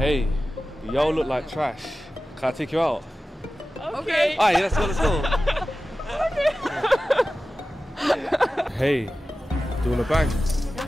Hey, y'all look like trash. Can I take you out? Okay. All right, let's go, let's go. okay. hey, do you want a bang?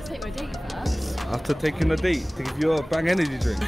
Take my date. After taking a date, to give you a bang energy drink.